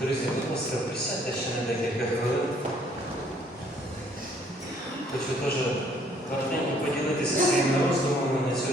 Друзі, будь ласка, присядьте ще на декілька хвилин. Хочу теж коротенько поділитися своїми роздумами на цю,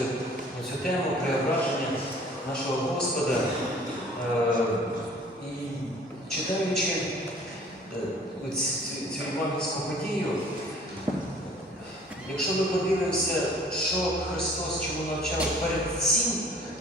на цю тему преображення нашого Господа. Е, і читаючи е, цю, цю подію, якщо ми подивимося, що Христос чому навчав перед цим,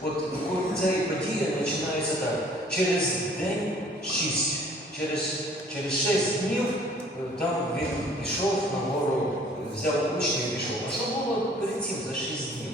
от ця подія починається так. Через день шість, через, через шість днів е, там він пішов на гору, взяв учнів і пішов. А що було перед цим за шість днів?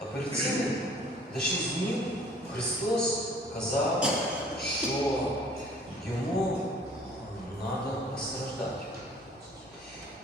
А перед цим за шість днів Христос казав, що йому треба постраждати.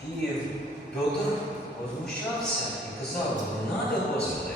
І Петр возмущався і казав, не треба, Господи,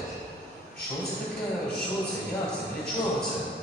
що це таке, що це, як це, для чого це?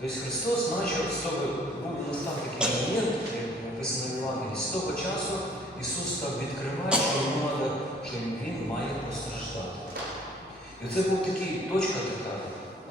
Тобто Христос з того, був настав такий момент, як написано в Євангелії, з того часу Ісус став відкривати, що йому що Він має постраждати. І це був такий точка така,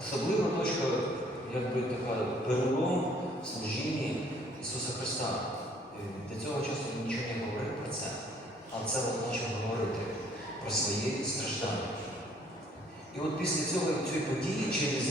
особлива точка, якби така перелом в служінні Ісуса Христа. До цього часу він нічого не говорив про це, а це почав говорити про свої страждання. І от після цього цієї події, через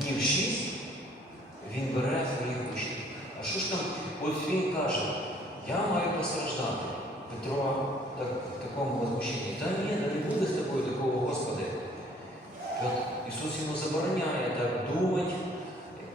днів шість, він бере своїх учнів. А що ж там, от він каже, я маю постраждати. Петро так, в такому возмущенні. Та ні, не буде з тобою такого Господи. От Ісус йому забороняє так думати,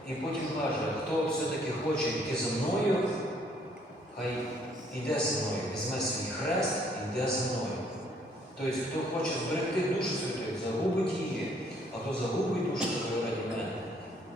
і потім каже, хто все-таки хоче йти за мною, хай йде зі мною, візьме свій хрест і йде за мною. Тобто, хто хоче зберегти душу святою, загубить її, а хто загубить душу свою раді мене,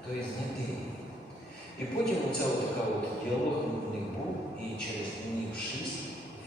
то і знайти її. І потім оця така от діалог у них був, і через днів шість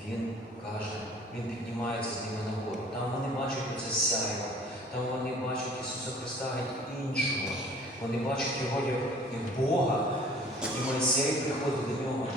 він каже, він піднімається з ними на гору. Там вони бачать оце сяйво, там вони бачать Ісуса Христа геть іншого. Вони бачать його як як Бога, і Мойсей приходить до нього.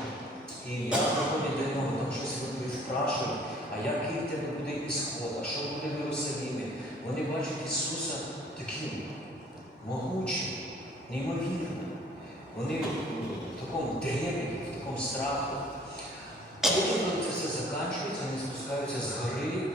І я приходить до нього, там щось спрашують, а який в тебе буде ісход, а що буде в Єрусалимі? Вони бачать Ісуса таким могучим, неймовірним. Вони в такому трепеті, в такому страху. Потім, це все закінчується, вони спускаються з гори,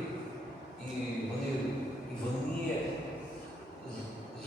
і вони, і вони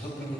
зупині,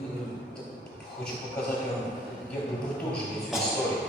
хочу показати вам, якби продовження цю історію.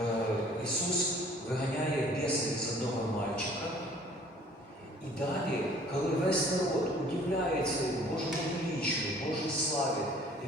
Е, Ісус виганяє бісів з одного мальчика. І далі, коли весь народ удивляється Божому величію, Божій славі,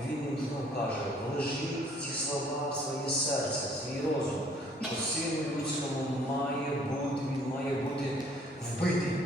він їм знов каже, вложіть ці слова в своє серце, в свій розум, що сину людському має бути, він має бути вбитий.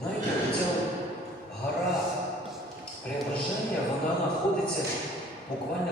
Знаєте, ця гора преображення, вона знаходиться буквально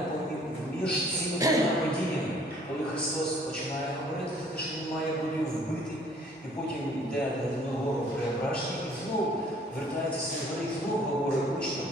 між цими двома подіями. Коли Христос починає говорити, що він має бути вбитий, і потім йде на гору преображення, і знову вертається з і знову говорить учням,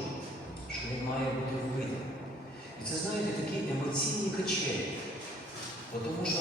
що він має бути. І це, знаєте, такі емоційні качелі. Тому що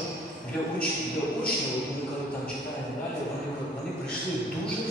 для учнів, для учнів, ми коли там читаємо далі, вони, вони прийшли дуже,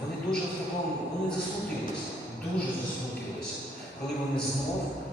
вони дуже в такому, вони засмутилися, дуже засмутилися, коли вони знов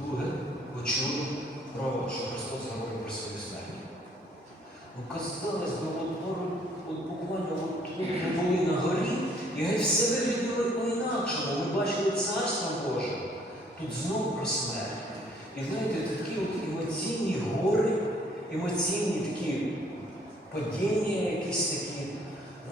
друге почули про що Христос говорив про свою смерть. Ну, казалось би, от, от, от буквально от, от ми були на горі, і геть все виглядало по-інакшому. Ми бачили царство Боже. Тут знову про смерть. І знаєте, такі от емоційні гори, емоційні такі падіння якісь такі.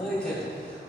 Знаєте,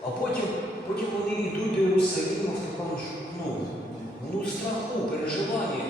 а потім, потім вони йдуть до Єрусалиму в такому ну, ну, страху, переживанні.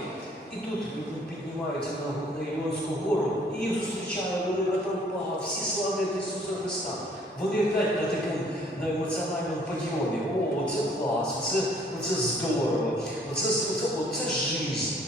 І тут піднімаються на, на Ілонську гору, і їх зустрічає велика толпа, всі славлять Ісуса Христа. Вони опять на такому на емоціональному підйомі. О, це клас, оце, оце здорово, оце, оце, оце жизнь.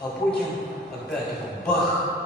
А потім опять бах!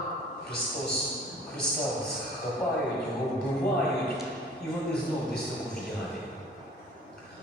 Христос, Христа хапають, його вбивають, і вони знову десь таку в ямі.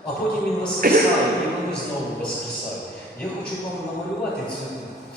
А потім він воскресає, і вони знову воскресають. Я хочу вам намалювати це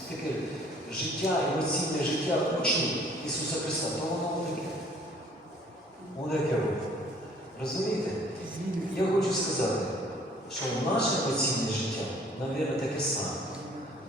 таке життя, емоційне життя учнів Ісуса Христа. То воно таке. Отаке. Розумієте? Я хочу сказати, що наше оцінне життя, навіть таке саме.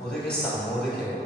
Отаке саме, отаке.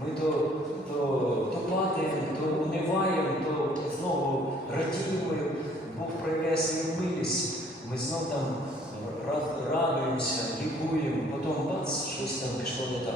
Ми то то, то падаємо, то униваємо, то знову радіємо, Бог проявляє свою милість. Ми знов там радуємося, лікуємо, потім бац, щось там пішло не так.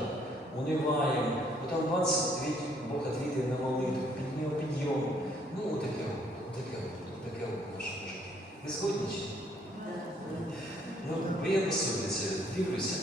Униваємо, потім бац, від, Бог відвідує на молитву, підняв підйом. Ну, отаке, отаке, отаке наше життя. Ви згодні? Ну, приємно це дивлюся.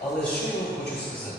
Але що я вам хочу сказати?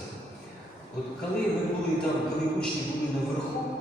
От коли ми були там, коли учні були наверху,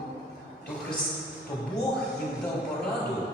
то, Христ, Бог їм дав пораду,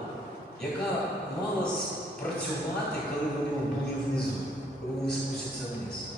яка мала спрацювати, коли вони були внизу, коли вони спустяться вниз.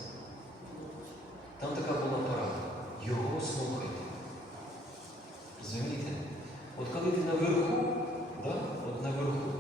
Там така була порада. Його слухайте. Розумієте? От коли ти наверху, да? от наверху,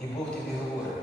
і Бог тобі говорить,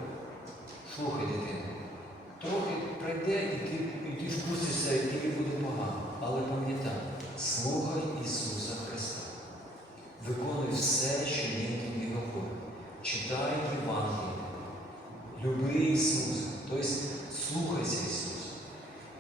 слухай дитину, трохи пройде і ти, і ти спустишся, і тобі буде погано. Але пам'ятай, слухай Ісуса Христа. Виконуй все, що Він тобі говорить. Читай Євангеліє. Люби Ісуса. Тобто слухайся Ісуса.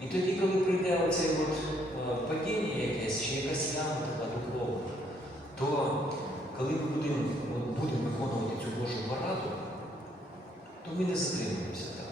І тоді, коли прийде оце от, е, падіння якесь, чи якась яма така духовна, то коли ми будемо, от, будемо виконувати цю Божу пораду, то ми не затримуємося там.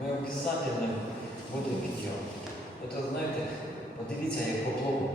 Ми обов'язково будемо підйом. От знаєте, подивіться, як поплавок.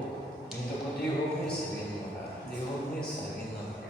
Він так от його вниз, він наверх, його вниз, а він наверх.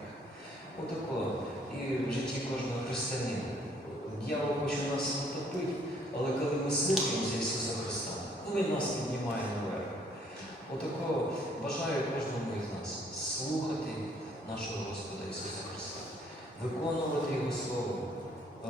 Отако. І в житті кожного християнина. Дьявол хоче нас утопити, але коли ми слухаємося Ісуса Христа, Він нас піднімає наверх. Отако бажаю кожному із нас слухати нашого Господа Ісуса Христа, виконувати Його Слово е,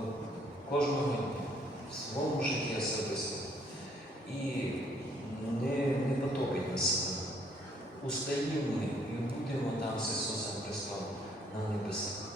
кожного дня в своєму житті особисто. І не, не потопить нас себе. Устаємо ми і будемо там з Ісусом Христом на небесах.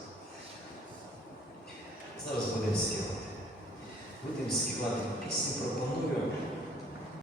Зараз будемо